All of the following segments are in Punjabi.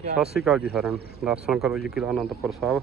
ਸਤਿ ਸ਼੍ਰੀ ਅਕਾਲ ਜੀ ਸਾਰਿਆਂ ਨੂੰ। ਦਰਸ਼ਨ ਕਰੋ ਜੀ ਕਿਲਾ ਅਨੰਦਪੁਰ ਸਾਹਿਬ।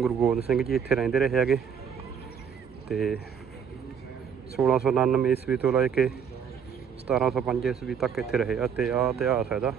ਗੁਰੂ ਗੋਬਿੰਦ ਸਿੰਘ ਜੀ ਇੱਥੇ ਰਹਿੰਦੇ ਰਹੇ ਹੈਗੇ। ਤੇ 1699 ਈਸਵੀ ਤੋਂ ਲੈ ਕੇ 1705 ਈਸਵੀ ਤੱਕ ਇੱਥੇ ਰਹੇ ਆ ਤੇ ਆ ਇਤਿਹਾਸ ਹੈ ਇਹਦਾ।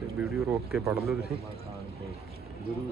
ਤੇ ਵੀਡੀਓ ਰੋਕ ਕੇ ਪੜ੍ਹ ਲਓ ਤੁਸੀਂ। ਗੁਰੂ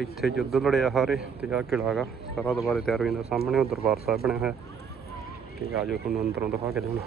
ਇੱਥੇ ਯੁੱਧ ਲੜਿਆ ਹਾਰੇ ਤੇ ਆ ਕਿਲਾ ਗਾ ਸਾਰਾ ਦੁਬਾਰੇ ਤਿਆਰ ਹੋ ਜਾਂਦਾ। ਸਾਹਮਣੇ ਉਹ ਦਰਬਾਰ ਸਾਹਿਬ ਬਣਿਆ ਹੋਇਆ। ਠੀਕ ਆ ਜਾਓ, ਤੁਹਾਨੂੰ ਅੰਦਰੋਂ ਦਿਖਾ ਕੇ ਲਿਆਉਣਾ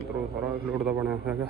ਅੰਦਰੋਂ ਸਾਰਾ ਲੋਡ ਦਾ ਬਣਿਆ ਹੋਇਆ ਹੈਗਾ।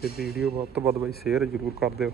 ਤੇ ਵੀਡੀਓ ਵੱਧ ਤੋਂ ਵੱਧ ਬਾਈ ਸ਼ੇਅਰ ਜ਼ਰੂਰ ਕਰ ਦਿਓ।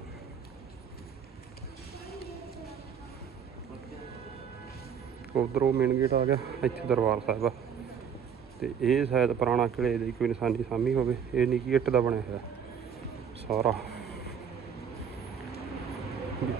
ਉਧਰੋਂ ਮੇਨ ਗੇਟ ਆ ਗਿਆ, ਇੱਥੇ ਦਰਬਾਰ ਸਾਹਿਬ ਆ। ਤੇ ਇਹ ਸ਼ਾਇਦ ਪੁਰਾਣਾ ਕਿਲੇ ਦੀ ਕੋਈ ਨਿਸ਼ਾਨੀ ਸਾਮੀ ਹੋਵੇ, ਇਹ ਨਿੱਕੀ ਇੱਟ ਦਾ ਬਣਿਆ ਹੋਇਆ, ਸਾਰਾ।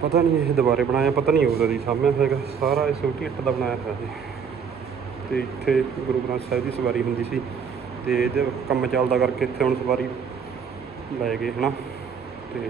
ਪਤਾ ਨਹੀਂ ਇਹ ਦੁਬਾਰੇ ਬਣਾਇਆ, ਪਤਾ ਨਹੀਂ ਉਹਦਾ ਦੀ ਸਾਹਮਣੇ ਹੈਗਾ ਸਾਰਾ ਇਹ ਸੋਟੀ ਇੱਟ ਦਾ ਬਣਾਇਆ ਹੋਇਆ ਸੀ। ਤੇ ਇੱਥੇ ਗੁਰੂ ਗ੍ਰੰਥ ਸਾਹਿਬ ਦੀ ਸਵਾਰੀ ਹੁੰਦੀ ਸੀ, ਤੇ ਇਹਦੇ ਕੰਮ ਚੱਲਦਾ ਕਰਕੇ ਇੱਥੇ ਹੁਣ ਸਵਾਰੀ ਲੈ ਗਏ, ਹਨਾ। ਤੇ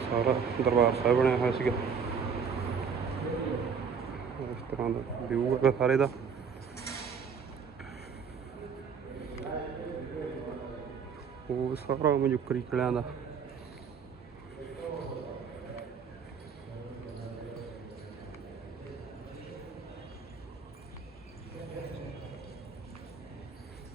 ਸਾਰਾ ਦਰਬਾਰ ਸਾਹਿਬ ਬਣਿਆ ਹੋਇਆ ਸੀਗਾ। ਤਰ੍ਹਾਂ ਦਾ ਵਿਊ ਹੈਗਾ ਸਾਰੇ ਦਾ। ਉਹ ਸਾਰਾ ਮਜੁਕਰੀ ਕਿਲਿਆਂ ਦਾ।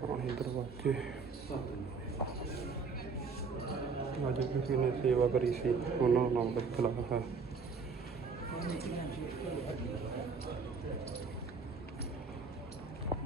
ਪੁਰਾਣੇ ਦਰਵਾਜ਼ੇ। ਅੱਜ ਕਿਸੇ ਨੇ ਸੇਵਾ ਕਰੀ ਸੀ, ਉਹਨਾਂ ਦਾ ਨਾਮ ਹੈ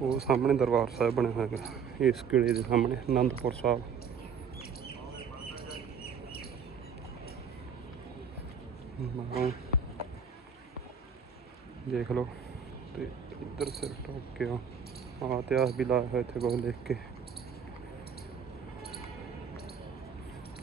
ਉਹ ਸਾਹਮਣੇ ਦਰਬਾਰ ਸਾਹਿਬ ਬਣਿਆ ਹੋਇਆ ਹੈ ਇਸ ਕਿਲੇ ਦੇ ਸਾਹਮਣੇ ਆਨੰਦਪੁਰ ਸਾਹਿਬ। ਦੇਖ ਲਓ। ਤੇ ਇੱਧਰ ਸਿਰ ਟੋਕ ਕੇ ਆ। ਇਤਿਹਾਸ ਵੀ ਲਾਇਆ ਹੋਇਆ ਇੱਥੇ ਬਹੁਤ ਲਿਖ ਕੇ।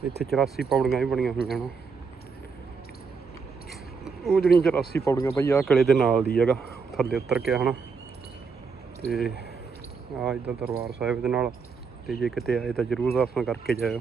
ਇੱਥੇ 84 ਪੌੜੀਆਂ ਵੀ ਬਣੀਆਂ ਹੋਈਆਂ ਨੇ। ਉਹ ਜਿਹੜੀਆਂ 84 ਪੌੜੀਆਂ, ਭਾਈ ਆ ਕਿਲੇ ਦੇ ਨਾਲ ਦੀ ਹੈਗਾ। ਥੱਲੇ ਉਤਰ ਕੇ, ਹਨਾ। ਤੇ ਆ ਇੱਧਰ ਦਰਬਾਰ ਸਾਹਿਬ ਦੇ ਨਾਲ, ਤੇ ਜੇ ਕਿਤੇ ਆਏ ਤਾਂ ਜ਼ਰੂਰ ਦਰਸ਼ਨ ਕਰਕੇ ਜਾਇਓ।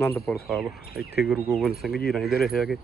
ਆਨੰਦਪੁਰ ਸਾਹਿਬ, ਇੱਥੇ ਗੁਰੂ ਗੋਬਿੰਦ ਸਿੰਘ ਜੀ ਰਹਿੰਦੇ ਰਹੇ ਹੈਗੇ।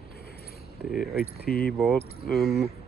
ਤੇ ਇੱਥੇ ਬਹੁਤ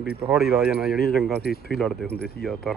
ਵੀ ਪਹਾੜੀ ਰਾਜਿਆਂ ਨਾਲ ਜਿਹੜੀਆਂ ਜੰਗਾਂ ਸੀ, ਇੱਥੋਂ ਹੀ ਲੜਦੇ ਹੁੰਦੇ ਸੀ ਜ਼ਿਆਦਾਤਰ।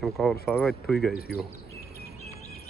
ਚਮਕੌਰ ਸਾਹਿਬ ਇੱਥੋਂ ਹੀ ਗਏ ਸੀ ਉਹ।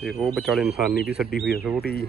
ਤੇ ਉਹ ਵਿਚਾਲੇ ਇਨਸਾਨੀ ਵੀ ਛੱਡੀ ਹੋਈ ਹੈ, ਛੋਟੀ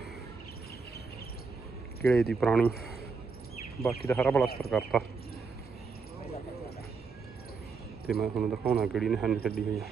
ਕਿਲੇ ਦੀ ਪੁਰਾਣੀ। ਬਾਕੀ ਤਾਂ ਹਰਾ ਪਲਸਤਰ ਕਰਤਾ। ਤੇ ਮੈਂ ਤੁਹਾਨੂੰ ਦਿਖਾਉਣਾ ਕਿਹੜੀ ਨਿਸ਼ਾਨੀ ਛੱਡੀ ਹੋਈ ਆ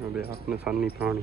ਉਹਦੇ ਆਪ ਨਿਸ਼ਾਨੀ ਪਾਣੀ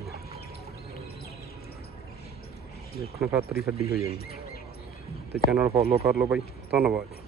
ਦੇਖਣ ਖਾਤਰ ਹੀ ਛੱਡੀ ਹੋਈ ਹੈ ਤੇ ਚੈਨਲ ਫੋਲੋ ਕਰ ਲਓ ਬਾਈ। ਧੰਨਵਾਦ।